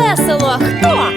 весело. Хто?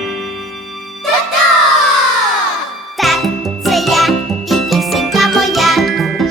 Так, це я і пісенька моя.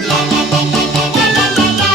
Ля-ля-ля-ля-ля-ля-ля-ля.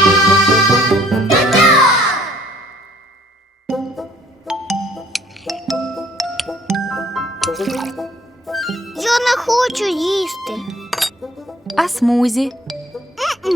Я не хочу їсти. А смузі?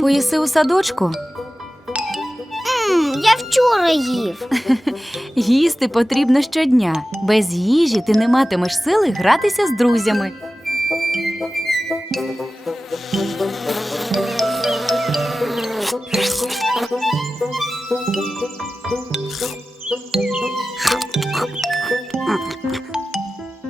Поїси у садочку? Вчора їв. Їсти потрібно щодня. Без їжі ти не матимеш сили гратися з друзями.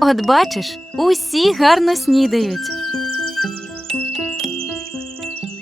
От бачиш, усі гарно снідають.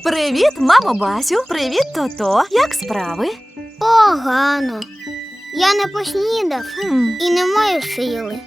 Привіт, мамо Басю. Привіт, тото. Як справи? Погано. Я не поснідав Хм. і не маю сили.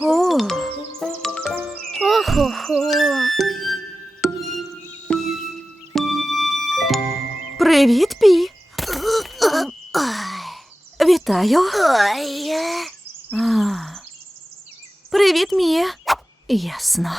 О, Охо-хо. привіт, Пі. Вітаю. Ой. А. Привіт, Мія. Ясно.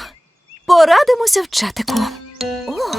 Порадимося в чатику. О.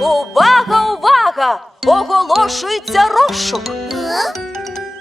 Увага, увага! Оголошується розшук.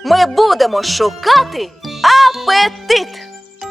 Ми будемо шукати апетит.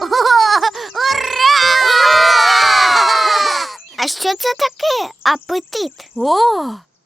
Ура! А що це таке апетит? О,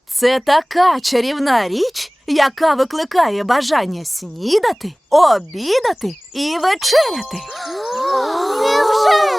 це така чарівна річ, яка викликає бажання снідати, обідати і вечеряти. Невже?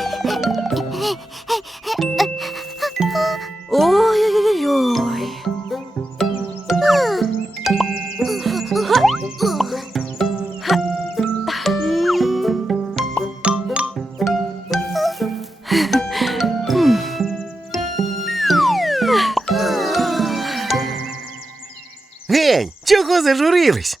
Чого зажурились?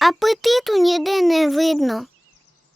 Апетиту ніде не видно.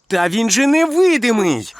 Та він же невидимий.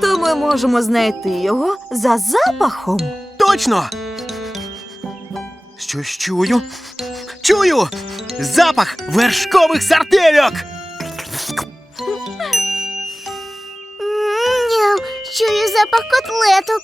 То ми можемо знайти його за запахом. Точно. Щось чую. Чую! Запах вершкових сартельок! Ням, чую запах котлеток.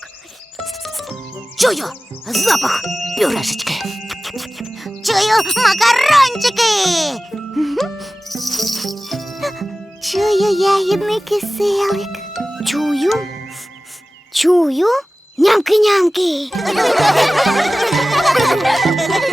Чую запах пюрешечки. Чую макарончики. Чую ягідний киселик. Чую. Чую нямки-нямки.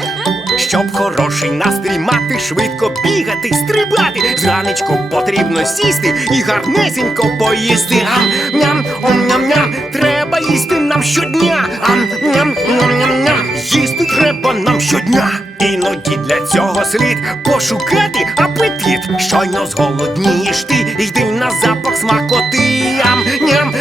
Щоб хороший настрій мати, швидко бігати, стрибати. Зранечку потрібно сісти і гарнесенько поїсти. Ам, ням, ом, ням, ням. Треба їсти нам щодня. Ам, ням, ням, ням, ням. Їсти треба нам щодня. Іноді для цього слід пошукати апетит. Щойно зголоднієш ти, йди на запах смакоти. Ам, ням.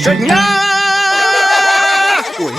Щодня. Ой.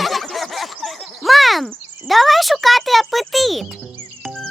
Мам, давай шукати апетит.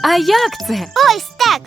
А як це? Ось так.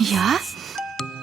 Я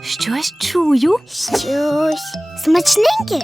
щось чую. Щось смачненьке?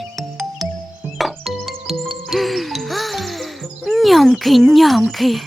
Нямки, нямки.